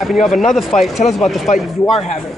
And you have another fight. Tell us about the fight you are having.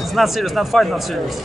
It's not serious. Not fight. Not serious.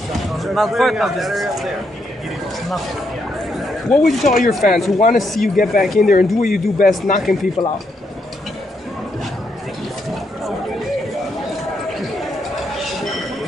Not fight. Not business. Nothing. What would you tell your fans who want to see you get back in there and do what you do best, knocking people out?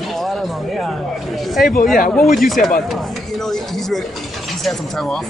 Oh, I don't know. Yeah. Abel, yeah. What would you say about that? You know, he's ready. He's had some time off.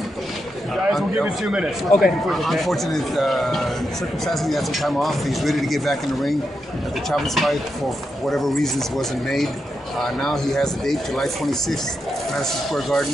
Guys, we'll give you two minutes. Okay. Unfortunate uh, circumstances, he had some time off. He's ready to get back in the ring. The Chavez fight, for whatever reasons, wasn't made. Uh, now he has a date, July 26th, Madison Square Garden.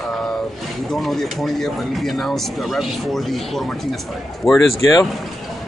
Uh, we don't know the opponent yet, but it'll be announced uh, right before the Cotto Martinez fight. Word is Geale.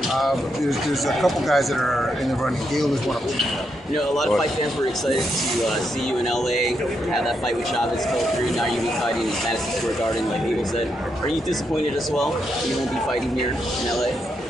Uh, there's, there's a couple guys that are in the running. Geale is one of them. You know, a lot of fight fans were excited to uh, see you in LA, have that fight with Chavez go through. Now you'll be fighting in Madison Square Garden, like people said. Are you disappointed as well? You won't be fighting here in LA?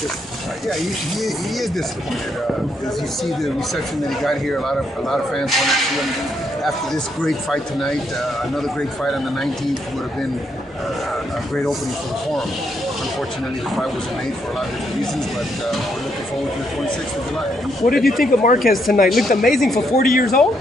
Good fight. Yeah, he, he, he is disappointed. Uh, as you see the reception that he got here, a lot of a lot of fans wanted to see him after this great fight tonight. Uh, another great fight on the 19th would have been uh, a great opening for the forum. Unfortunately, the fight wasn't made for a lot of different reasons, but uh, we're looking forward to the 26th of July. What did you think of Marquez tonight? Looked amazing for 40 years old.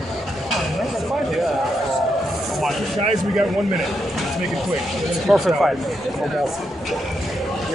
Come on, guys, we got one minute. Let's make it quick. Perfect fight.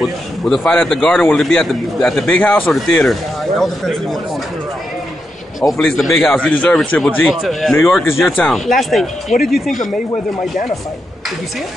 Will, will the fight at the Garden? Will it be at the at the big house or the theater? Uh, it all depends on the opponent. Hopefully, it's the big house. You deserve it, Triple G. New York is your town. Last thing, what did you think of Mayweather Maidana fight? Did you see it?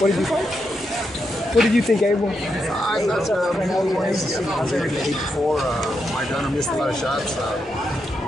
What did you think? What did you think, Abel? I thought uh, Mayweather won easy. I was able to eight before. Uh, Maidana missed a lot of shots. Uh,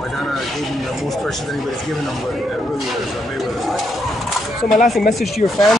Maidana gave him the most pressure that anybody's given him, but it really was uh, Mayweather's fight. So my last message to your fans.